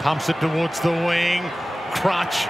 Pumps it towards the wing. Crouch.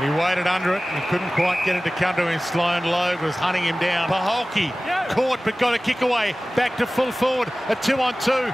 He waited under it. He couldn't quite get it to come to him. Sloane Logue was hunting him down. Paholke caught but got a kick away. Back to full forward. A two on two.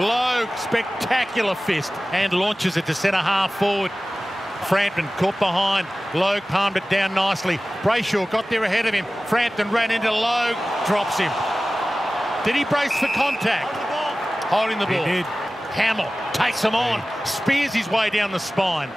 Logue, spectacular fist. And launches it to centre half forward. Frampton caught behind. Logue palmed it down nicely. Brayshaw got there ahead of him. Frampton ran into Logue. Drops him. Did he brace for contact? Holding the ball. did. Hamill takes him on. Spears his way down the spine.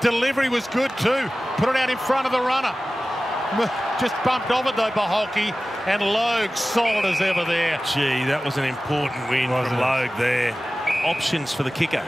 Delivery was good too. Put it out in front of the runner. Just bumped off it though, Baholke. And Logue solid as ever there. Gee, that was an important win from Logue there. Options for the kicker.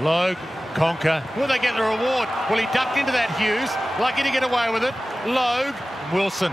Logue, Conca. Will they get the reward? Well, he ducked into that Hughes. Lucky to get away with it. Logue, Wilson.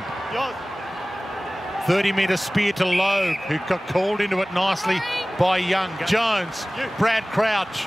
30 metre spear to Logue, who got called into it nicely by Young. Jones, Brad Crouch.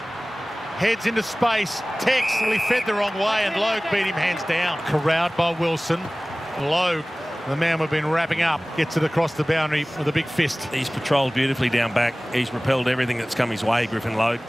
Heads into space. Tex, well, he fed the wrong way, and Logue beat him hands down. Corralled by Wilson. Logue, the man we've been wrapping up, gets it across the boundary with a big fist. He's patrolled beautifully down back. He's repelled everything that's come his way, Griffin Logue.